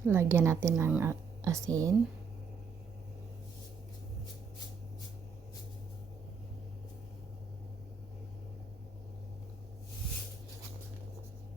Lagyan natin ng a- asin.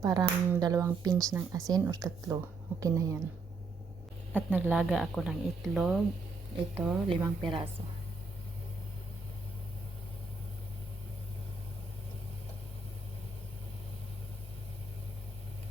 Parang dalawang pinch ng asin or tatlo. Okay na yan. At naglaga ako ng itlog. Ito, limang piraso.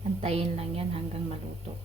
Antayin lang yan hanggang maluto.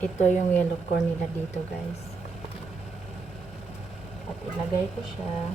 Ito yung yellow corn nila dito guys. At ilagay ko siya.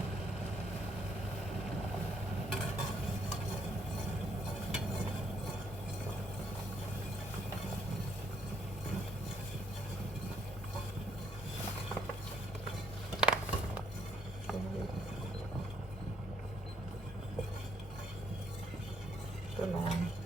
Ito lang.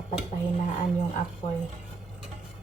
Dapat pahinaan yung apoy.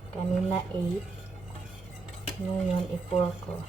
Kanina 8. Ngayon, i-pour ko.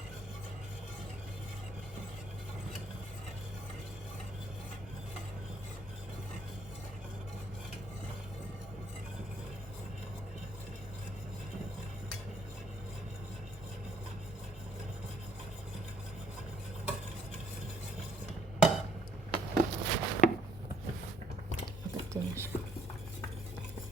Ito na siya.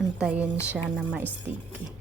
Antayin siya na ma-sticky.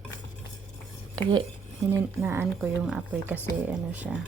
Kaya hininaan ko yung apoy kasi ano siya.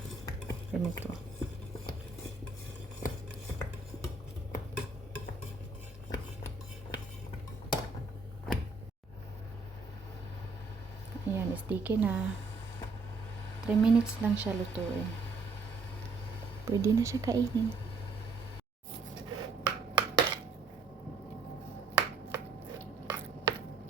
Ganito. Ayan, sticky na. 3 minutes lang siya lutuin. Pwede na siya kainin.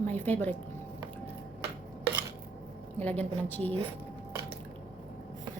my favorite. Nilagyan ko ng cheese.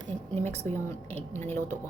At nimix ko yung egg na niluto ko.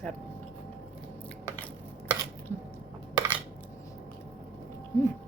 Sarap. Mm. mm.